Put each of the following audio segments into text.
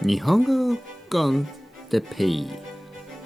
日本語コンテペイ。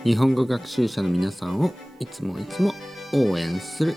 日本語学習者の皆さんをいつもいつも応援する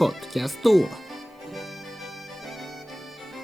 ポッドキャスト。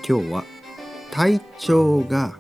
今日は体調が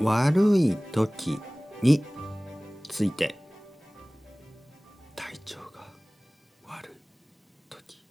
悪い時について。体調が悪い時。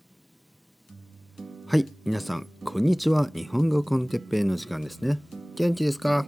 はい皆さんこんにちは。日本語コンテッペイの時間ですね。元気ですか？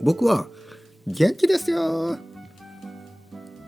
僕は元気ですよ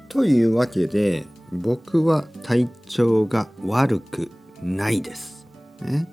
というわけで僕は体調が悪くないです。ね、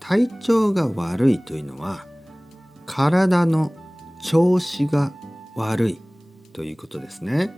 体調が悪いというのは体の調子が悪いということですね。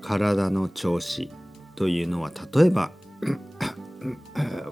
体の調子というのは例えば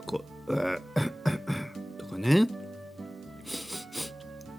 ことかね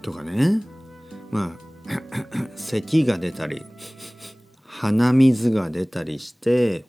とかねまあ 咳が出たり鼻水が出たりして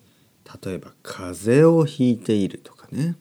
例えば風邪をひいているとかね。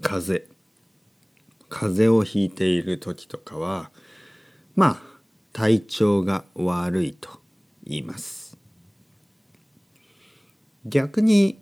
風邪。風邪をひいている時とかはまあ体調が悪いと言います。逆に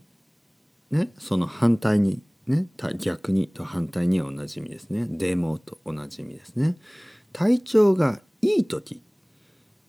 ねその反対にね逆にと反対には同じ意味ですね。デモと同じ意味ですね。体調がいい時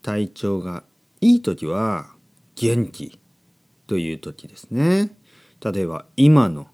体調がいい時は元気という時ですね。例えば今の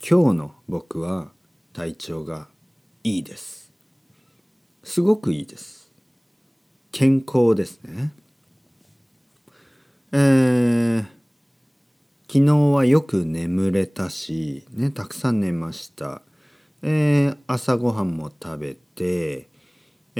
今日の僕は体調がいいです。すごくいいです。健康ですね。えー、昨日はよく眠れたし、ね、たくさん寝ました、えー、朝ごはんも食べて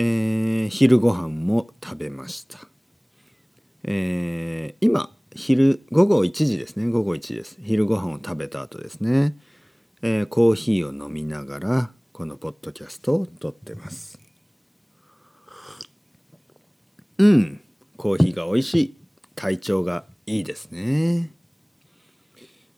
えー、昼ご飯も食べました、えー、今昼午後1時ですね。午後1時です。昼ご飯を食べた後ですね、えー、コーヒーを飲みながらこのポッドキャストを撮ってます。うん。コーヒーが美味しい。体調がいいですね。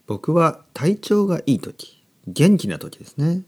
僕は体調がいい時元気な時ですね。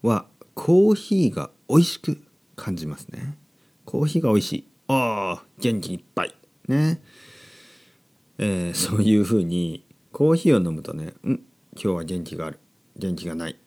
はコーヒーが美味しく感じますね。コーヒーが美味しい。ああ元気いっぱい。ね。えー、そういうふうにコーヒーを飲むとねうん今日は元気がある。元気がない。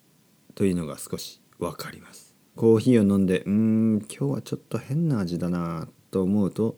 というのが少し分かります。コーヒーを飲んでうん今日はちょっと変な味だなと思うと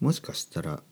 もしかしたら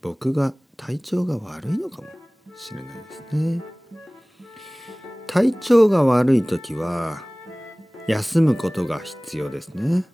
僕が体調が悪いのかもしれないですね。体調が悪い時は休むことが必要ですね。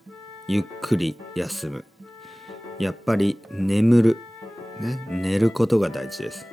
ゆっくり休む。やっぱり眠る、ね、寝ることが大事です。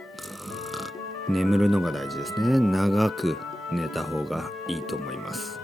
眠るのが大事ですね。長く寝た方がいいと思います、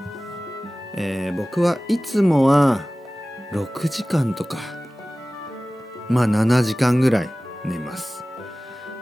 えー、僕はいつもは6時間とかまあ7時間ぐらい寝ます。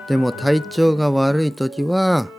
でも体調が悪い時は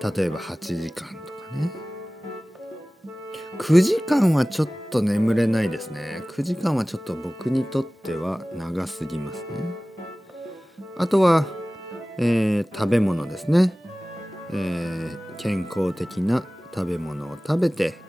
例えば8時間とかね。9時間はちょっと眠れないですね。9時間はちょっと僕にとっては長すぎますね。あとは、えー、食べ物ですね、えー、健康的な食べ物を食べて、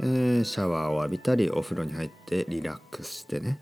えー、シャワーを浴びたりお風呂に入ってリラックスしてね、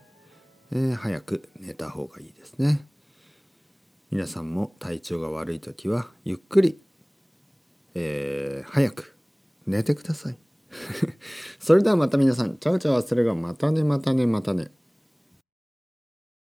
え、早く寝た方がいいですね。皆さんも体調が悪い時はゆっくり、え、早く寝てください。それではまた皆さん、チャウチャオそれがまたねまたねまたね。